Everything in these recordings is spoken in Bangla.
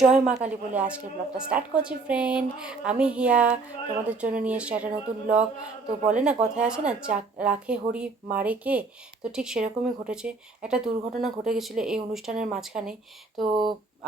জয় মা কালী বলে আজকের ব্লগটা স্টার্ট করছি ফ্রেন্ড আমি হিয়া, তোমাদের জন্য নিয়ে এসেছি একটা নতুন ব্লগ তো বলে না, কথায় আছে না, যা রাখে হরি মারে কে? তো ঠিক সেরকমই ঘটেছে। একটা দুর্ঘটনা ঘটে গেছিল এই অনুষ্ঠানের মাঝখানে। তো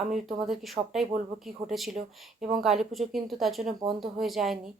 আমি তোমাদেরকে সবটাই বলব কি ঘটেছিল। এবং কালী পুজো কিন্তু তার জন্য বন্ধ হয়ে যায়নি।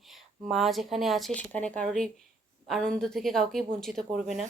মা যেখানে আছে, সেখানে কারোরই আনন্দ থেকে কাউকেই বঞ্চিত করবে না।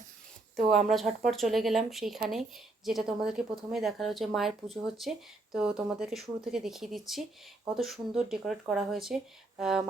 তো আমরা ঝটপট চলে গেলাম সেইখানে, যেটা তোমাদেরকে প্রথমে দেখাল যে মায়ের পুজো হচ্ছে। তো তোমাদেরকে শুরু থেকে দেখিয়ে দিচ্ছি কত সুন্দর ডেকোরেট করা হয়েছে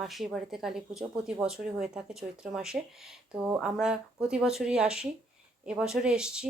মাসির বাড়িতে কালী পুজো প্রতি বছরই হয়ে থাকে চৈত্র মাসে। তো আমরা প্রতি বছরই আসি, এবছরে এসছি,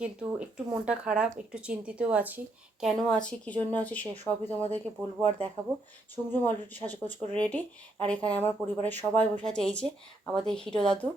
কিন্তু একটু মনটা খারাপ, একটু চিন্তিতও আছি, কেন আছি, কী জন্য আছি, সে সবই তোমাদেরকে বলব আর দেখাবো। ঝুমঝুম অলরেডি সাজগোজ করে রেডি। আর এখানে আমার পরিবারের সবাই বসে আছে, এই যে আমাদের হিরো দাদু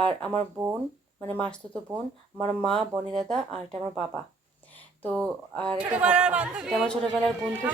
আর আমার বোন মানে মাসতুতো বোন আমার মা বনি দাদা আর এটা আমার বাবা। তো আর আমার ছোটোবেলার বন্ধু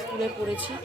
স্কুলে পড়েছি।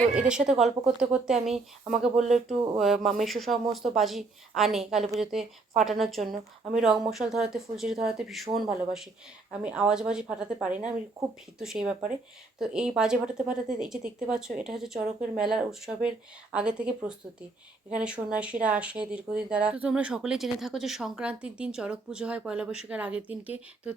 তো এদের সাথে গল্প করতে করতে আমি আমাকে বলল একটু আহ, মা- মেসো সমস্ত বাজি আনে কালী পুজোতে ফাটানোর জন্য। আমি রং মশাল ধরাতে ফুলঝুরি ধরাতে ভীষণ ভালোবাসি। আমি আওয়াজ বাজি ফাটাতে পারি না আমি খুব ভীতু সেই ব্যাপারে। তো এই বাজি ফাটাতে ফাটাতে এই যে দেখতে পাচ্ছ এটা হচ্ছে চড়কের মেলার উৎসবের আগে থেকে প্রস্তুতি। এখানে সন্ন্যাসীরা আসে দীর্ঘদিন দ্বারা তো তোমরা সকলেই জেনে থাকো যে সংক্রান্তির দিন চড়ক পুজো হয় পয়লা বৈশাখের আগের দিনকে। তো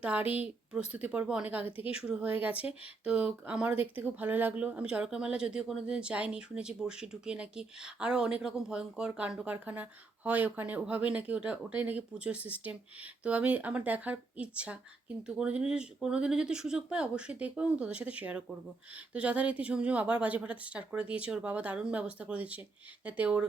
তারই প্রস্তুতি পর্ব অনেক আগে থেকেই শুরু হয়ে গেছে। তো আমারও দেখতে খুব ভালো লাগল। আমি চরকা মেলা যদিও কোনো দিন যাইনি, শুনেছি বড়শি ঢুকিয়ে নাকি আরও অনেক রকম ভয়ঙ্কর কাণ্ড কারখানা হয় ওখানে। ওভাবেই নাকি ওটা, ওটাই নাকি পুজোর সিস্টেম তো আমি, আমার দেখার ইচ্ছা, কিন্তু কোনো দিনও কোনো দিনও যদি সুযোগ পাই অবশ্যই দেখব এবং তোদের সাথে শেয়ারও করব। তো যথারীতি ঝুমঝুম আবার বাজে ফাটাতে স্টার্ট করে দিয়েছে। ওর বাবা দারুণ ব্যবস্থা করে দিচ্ছে। যাতে ওর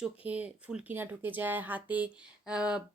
চোখে ফুলকি না ঢুকে যায়, হাতে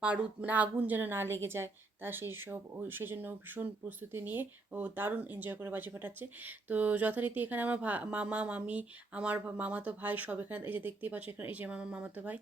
বারুদ মানে আগুন যেন না লেগে যায়। তা সেই সব সেই জন্য ভীষণ প্রস্তুতি নিয়ে ও দারুণ এনজয় করে বাজি ফাটাচ্ছে। তো যথারীতি এখানে আমার মামা, মামি, আমার মামাতো ভাই সব এখানে, এই যে দেখতেই পাচ্ছ এখানে, এই যে আমার মামাতো ভাই,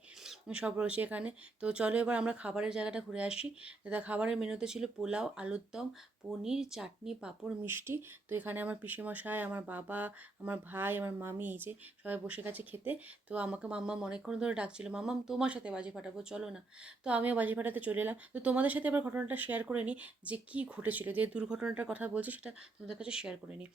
সব রয়েছে এখানে। তো চলো এবার আমরা খাবারের জায়গাটা ঘুরে আসি। তা খাবারের মেনুতে ছিল পোলাও, আলুর দম, পনির, চাটনি, পাঁপড়, মিষ্টি। তো এখানে আমার পিসেমশাই, আমার বাবা, আমার ভাই, আমার মামি, এই যে সবাই বসে গেছে খেতে। তো আমাকে মাম্মা অনেকক্ষণ ধরে ডাকছিল মাম্মাম তোমার সাথে বাজি ফাটাবো, চলো না। তো আমিও বাজি ফাটাতে চলে এলাম। তো তোমাদের সাথে এবার ঘটনাটা শেয়ার করে নিই যে কী ঘটেছিল, যে দুর্ঘটনাটার কথা বলছি সেটা তোমাদের কাছে শেয়ার করে নিই।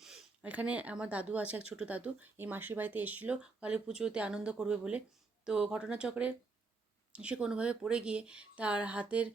এখানে আমার দাদু আছে, এক ছোটো দাদু, এই মাসির বাড়িতে এসেছিল, কালী পুজোতে আনন্দ করবে বলে। তো ঘটনাচক্রে সে কোনোভাবে পড়ে গিয়ে তার হাতের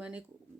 মানে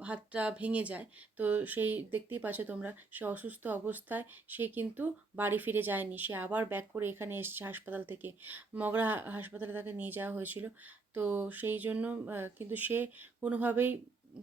হাতটা ভেঙে যায়। তো সেই দেখতেই পাচ্ছ তোমরা, সে অসুস্থ অবস্থায় সে কিন্তু বাড়ি ফিরে যায়নি। সে আবার ব্যাক করে এখানে এসছে হাসপাতাল থেকে। মগরা হাসপাতালে তাকে নিয়ে যাওয়া হয়েছিল। তো সেই জন্য কিন্তু সে কোনোভাবেই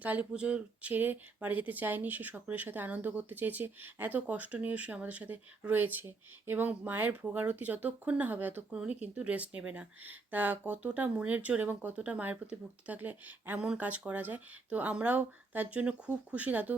কালী পুজো ছেড়ে বাড়ি যেতে চায়নি, সে সকলের সাথে আনন্দ করতে চেয়েছে, এত কষ্ট নিয়ে সে আমাদের সাথে রয়েছে। এবং মায়ের ভোগারতি যতক্ষণ না হবে, ততক্ষণ উনি কিন্তু রেস্ট নেবে না। তা কতটা মনের জোর এবং কতটা মায়ের প্রতি ভক্তি থাকলে এমন কাজ করা যায়? তো আমরাও তার জন্য খুব খুশি। দাদু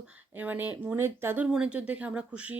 মানে মনের, দাদুর মনের জোর দেখে আমরা খুশি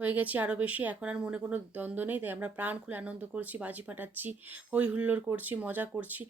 হয়ে গেছি আরও বেশি। এখন আর মনে কোনো দ্বন্দ্ব নেই, তাই আমরা প্রাণ খুলে আনন্দ করছি, বাজি ফাটাচ্ছি হই হুল্লোড় করছি, মজা করছি।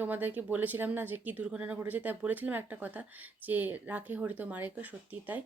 তোমাদেরকে বলেছিলাম না যে কী দুর্ঘটনা ঘটেছে? তাই বলেছিলাম একটা কথা যে, রাখে হরিত মারেকে সত্যি তাই।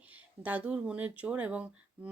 দাদুর মনের জোর এবং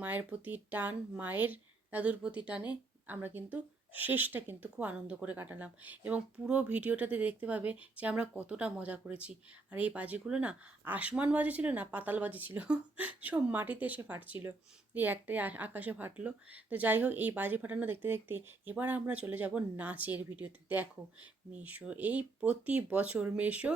মায়ের প্রতি টান, মায়ের দাদুর প্রতি টানে আমরা কিন্তু শেষটা কিন্তু খুব আনন্দ করে কাটালাম। এবং পুরো ভিডিওটাতে দেখতে পাবে যে আমরা কতটা মজা করেছি। আর এই বাজিগুলো না আসমান বাজি ছিল না পাতাল বাজি ছিল। সব মাটিতে এসে ফাটছিল। এই একটাই আকাশে ফাটলো। তো যাই হোক এই বাজি ফাটানো দেখতে দেখতে এবার আমরা চলে যাব নাচের ভিডিওতে। দেখো মেশো এই প্রতি বছর মেশো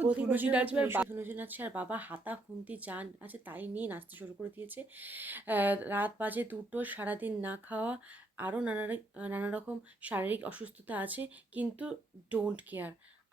ধুনুচি নাচবে আর নাচছে আর বাবা হাতা খুন্তি যান আছে তাই নিয়ে নাচতে শুরু করে দিয়েছে। রাত বাজে দুটো সারাদিন না খাওয়া আরও নানা নানা রকম শারীরিক অসুস্থতা আছে, কিন্তু ডোন্ট কেয়ার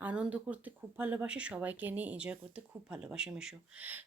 আনন্দ করতে খুব ভালোবাসে, সবাইকে নিয়ে এনজয় করতে খুব ভালোবাসে মেশো।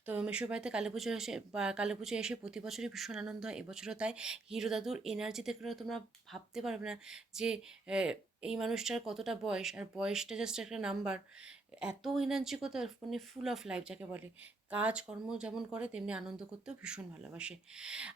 তো মেশো বাড়িতে কালী পুজো এসে, বা কালী পুজো এসে প্রতি বছরই ভীষণ আনন্দ হয়, এবছরও তাই। হিরো দাদুর এনার্জি দেখলে তোমরা ভাবতে পারবে না যে এই মানুষটার কতটা বয়স আর বয়সটা জাস্ট একটা নাম্বার এত এনার্জি কত মানে ফুল অফ লাইফ যাকে বলে। কাজ কর্ম যেমন করে, তেমনি আনন্দ করতেও ভীষণ ভালোবাসে।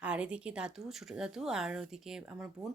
আর এদিকে দাদু, ছোটো দাদু, আর ওদিকে আমার বোন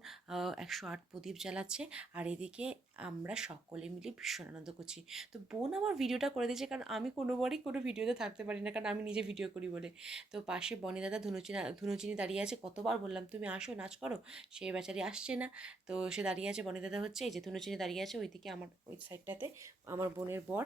একশো আট প্রদীপ জ্বালাচ্ছে। আর এদিকে আমরা সকলে মিলে ভীষণ আনন্দ করছি। তো বোন আমার ভিডিওটা করে দিয়েছে কারণ আমি কোনোবারই কোনো ভিডিওতে থাকতে পারি না, কারণ আমি নিজে ভিডিও করি বলে। তো পাশে বনি দাদা ধুনুচিনা ধুনুচিনি দাঁড়িয়ে আছে, কতবার বললাম, তুমি আসো, নাচ করো। সে বেচারি আসছে না। তো সে দাঁড়িয়ে আছে, বনি দাদা হচ্ছে, এই যে ধুনুচিনি দাঁড়িয়ে আছে ওইদিকে আমার, ওই সাইডটাতে আমার বোনের বর।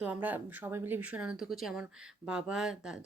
তো আমরা সবাই মিলে ভীষণ আনন্দ করছি। আমার বাবা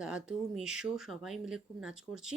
দাদু, মিশো সবাই মিলে খুব নাচ করছি।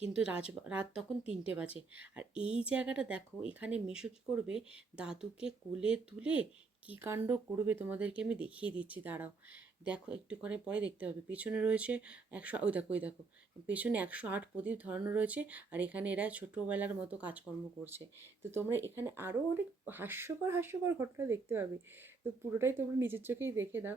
কিন্তু রাজ, রাত তখন তিনটে বাজে। আর এই জায়গাটা দেখো, এখানে মিশো কী করবে? দাদুকে কোলে তুলে কী কাণ্ড করবে তোমাদেরকে আমি দেখিয়ে দিচ্ছি, দাঁড়াও। দেখো, একটু করে পরে দেখতে পাবে। পেছনে রয়েছে একশো, ওই দেখো ওই দেখো, পেছনে একশো আট প্রদীপ ধরানো রয়েছে আর এখানে এরা ছোটোবেলার মতো কাজকর্ম করছে। তো তোমরা এখানে আরও অনেক হাস্যকর হাস্যকর ঘটনা দেখতে পাবে। তো পুরোটাই তোমরা নিজের চোখেই দেখে নাও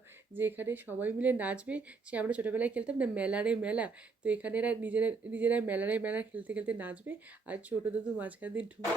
যে এখানে সবাই মিলে নাচবে। সে আমরা ছোটোবেলায় খেলতাম না, মেলারে মেলা। তো এখানে এরা নিজেরা নিজেরা মেলারে মেলা খেলতে খেলতে নাচবে আর ছোটো দাদু মাঝখান দিয়ে ঢুকে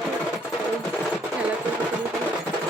ওরম খেলা করবে।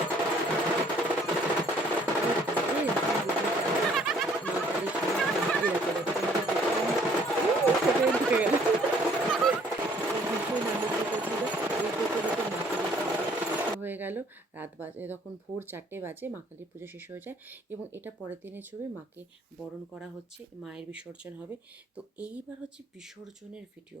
তখন ভোর চারটে বাজে, মা কালীর পুজো শেষ হয়ে যায় এবং এটা পরের দিনের ছবি, মাকে বরণ করা হচ্ছে, মায়ের বিসর্জন হবে। তো এইবার হচ্ছে বিসর্জনের ভিডিও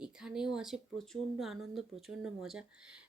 এখানেও আছে প্রচণ্ড আনন্দ, প্রচণ্ড মজা।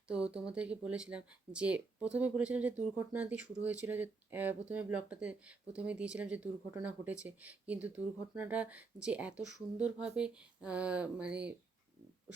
তো তোমাদেরকে বলেছিলাম যে, প্রথমে বলেছিলাম যে দুর্ঘটনা দিয়ে শুরু হয়েছিল যে প্রথমে ব্লগটাতে প্রথমে দিয়েছিলাম যে দুর্ঘটনা ঘটেছে। কিন্তু দুর্ঘটনাটা যে এত সুন্দরভাবে মানে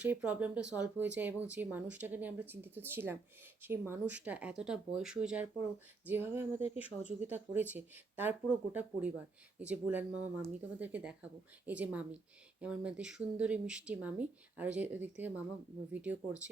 সেই প্রবলেমটা সলভ হয়ে যায় এবং যে মানুষটাকে নিয়ে আমরা চিন্তিত ছিলাম, সেই মানুষটা এতটা বয়স হয়ে যাওয়ার পরও যেভাবে আমাদেরকে সহযোগিতা করেছে, তার পুরো গোটা পরিবার। এই যে বুলান মামা, মামি তোমাদেরকে দেখাবো। এই যে মামি, আমার মধ্যে সুন্দরী, মিষ্টি মামি আর যে ওদিক থেকে মামা ভিডিও করছে।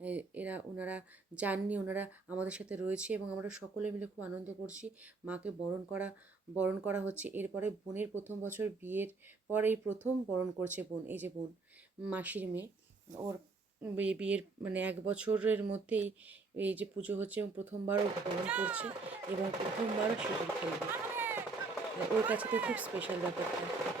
এরা, ওনারা যাননি ওনারা আমাদের সাথে রয়েছে এবং আমরা সকলে মিলে খুব আনন্দ করছি। মাকে বরণ করা বরণ করা হচ্ছে। এরপরে বোনের প্রথম বছর বিয়ের পরেই প্রথম বরণ করছে বোন, এই যে বোন, মাসির মেয়ে। ওর বিয়ে- বিয়ের মানে এক বছরের মধ্যেই এই যে পুজো হচ্ছে এবং প্রথমবারও বরণ করছে। এবং প্রথমবারও সেটা করবে। ওর কাছে তো খুব স্পেশাল ব্যাপারটা।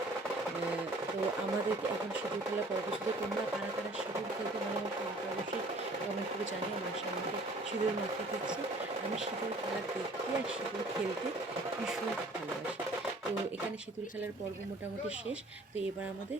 তো আমাদের এখন সিঁদুর খেলা পর্ব শুধু তোমরা কারা কারা সিঁদুর খেলতে আমাকে অবশ্যই কমেন্ট করে জানিয়ে মাসে আমাকে সিঁদুর মাখিয়ে দিচ্ছে। আমি সিঁদুর খেলা দেখতে আর সিঁদুর খেলতে ভীষণ ভালোবাসি। তো এখানে সিঁদুর খেলার পর্ব মোটামুটি শেষ। তো এবার আমাদের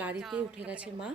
গাড়িতে উঠে গেছে মা।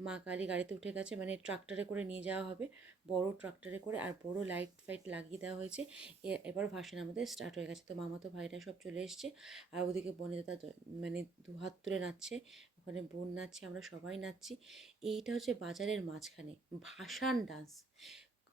মা কালী গাড়িতে উঠে গেছে মানে ট্রাক্টরে করে নিয়ে যাওয়া হবে। বড় ট্রাক্টরে করে আর বড় লাইট ফাইট লাগিয়ে দেওয়া হয়েছে। এ- এবার ভাসান আমাদের স্টার্ট হয়ে গেছে। তো মামাতো ভাইরা সব চলে এসছে। আর ওদিকে বনে দাদা মানে দু হাত তুলে নাচছে। ওখানে বোন নাচছে, আমরা সবাই নাচছি। এইটা হচ্ছে বাজারের মাঝখানে। ভাসান ডান্স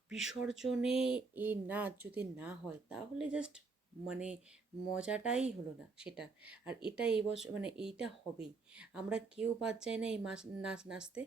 বিসর্জনে এই নাচ যদি না হয়, তাহলে জাস্ট মানে মজাটাই হলো না সেটা। আর এটা এই বছর মানে এইটা হবেই। আমরা কেউ বাদ যাই না এই মাছ, নাচ নাচতে।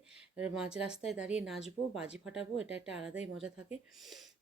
মাঝ রাস্তায় দাঁড়িয়ে নাচবো, বাজি ফাটাবো, এটা একটা আলাদাই মজা থাকে।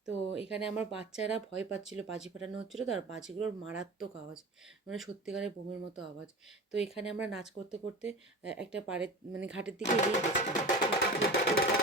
তো এখানে আমার বাচ্চারা ভয় পাচ্ছিল, বাজি ফাটানো হচ্ছিল তো আর বাজিগুলোর মারাত্মক আওয়াজ। মানে সত্যিকারের বোমের মতো আওয়াজ। তো এখানে আমরা নাচ করতে করতে একটা পাড়ের মানে ঘাটের দিকে এগিয়ে গেছিলাম।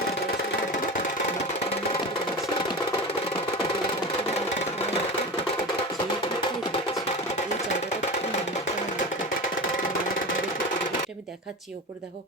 দেখাচ্ছি, ওপরে দেখো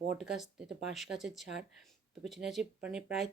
বট গাছ এটা বাঁশ গাছের ঝাড়। তো পেছনে আছে মানে প্রায়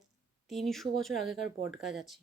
তিনশো বছর আগেকার বট গাছ আছে।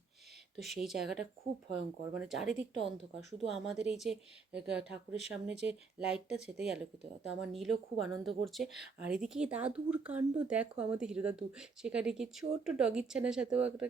তো সেই জায়গাটা খুব ভয়ঙ্কর মানে চারিদিকটা অন্ধকার। শুধু আমাদের এই যে ঠাকুরের সামনে যে লাইটটা, সেটাই আলোকিত। তো আমার নীলও খুব আনন্দ করছে। আর এদিকে দাদুর কাণ্ড, দেখো আমাদের হিরো দাদু। সেখানে গিয়ে ছোট্ট ডগির ছানার সাথেও একটা,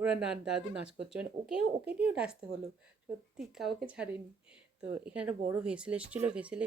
ওরা না দাদু নাচ করছে। মানে ওকেও, ওকে নিয়েও নাচতে হলো। সত্যি, কাউকে ছাড়েনি। তো এখানে একটা বড় ভেসেল এসেছিল। ভেসেলে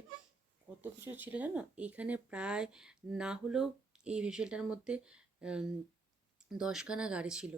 কত কিছু ছিল জানো? এখানে প্রায় না হলেও এই ভেসেলটার মধ্যে দশখানা গাড়ি ছিল।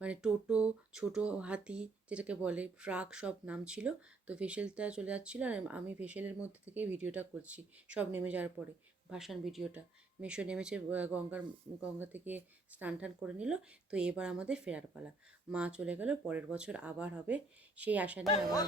মানে টোটো, ছোট হাতি যেটাকে বলে, ট্রাক সব নাম ছিল। তো ভেসেলটা চলে যাচ্ছিল আর আমি ভেসেলের মধ্যে থেকে ভিডিওটা করছি। সব নেমে যাওয়ার পরে, ভাসান ভিডিওটা। মেশো নেমেছে গঙ্গার গঙ্গা থেকে স্নান টান করে নিল। তো এবার আমাদের ফেরার পালা। মা চলে গেল পরের বছর আবার হবে। সেই আশা নিয়ে আবার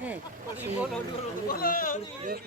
হ্যাঁ সেই জামা কাপড় পরে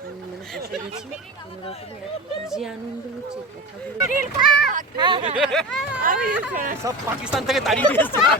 সব মানে বসে গেছি। কোনো রকমের যে আনন্দ হচ্ছে কথাগুলো সব পাকিস্তান থেকে তাড়িয়ে দিয়ে এসছে ওর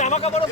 জামা কাপড়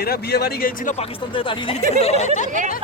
এরা বিয়ে বাড়ি গিয়েছিল পাকিস্তান থেকে তাড়িয়ে দিয়েছিল।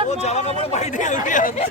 ও জামা কাপড় পাইনি এমনি আছে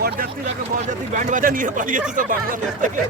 বরযাত্রী দেখো বরযাত্রী ব্যান্ড বাজা নিয়ে পালিয়েছে তো বাংলাদেশ থেকে।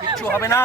কিচ্ছু হবে না।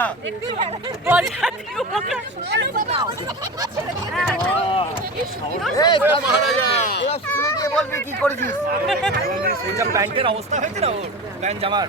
এই যা। প্যান্টের অবস্থা হয়েছে না ওর? প্যান্ট জামার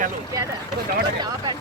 গেল।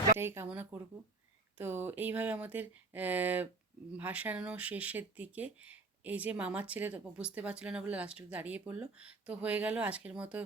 এটাই কামনা করব। তো এইভাবে আমাদের ভাসানো শেষের দিকে এই যে মামার ছেলে বুঝতে পারছিল না বলে লাস্টে দাঁড়িয়ে পড়ল। তো হয়ে গেল আজকের মতো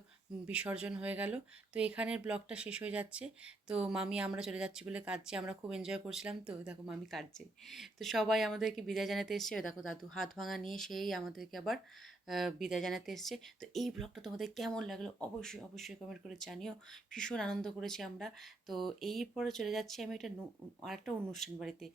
বিসর্জন হয়ে গেল। তো এখানের ব্লগটা শেষ হয়ে যাচ্ছে। তো মামি, আমরা চলে যাচ্ছি বলে কাঁদছে। আমরা খুব এনজয় করছিলাম। তো দেখো মামি কাঁদছে। তো সবাই আমাদেরকে বিদায় জানাতে এসছে। দেখো দাদু হাত ভাঙা নিয়ে সেই আমাদেরকে আবার বিদায় জানাতে এসছে। তো এই ব্লগটা তোমাদের কেমন লাগল অবশ্যই অবশ্যই কমেন্ট করে জানিও। ভীষণ আনন্দ করেছি আমরা। তো এই পরে চলে যাচ্ছি আমি একটা আরেকটা অনুষ্ঠান বাড়িতে।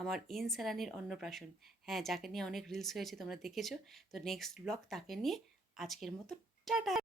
আমার ইন সারানির অন্নপ্রাশন। হ্যাঁ যাকে নিয়ে অনেক রিলস হয়েছে তোমরা দেখেছ। তো নেক্সট ব্লগ তাকে নিয়ে আজকের মতো টাটা।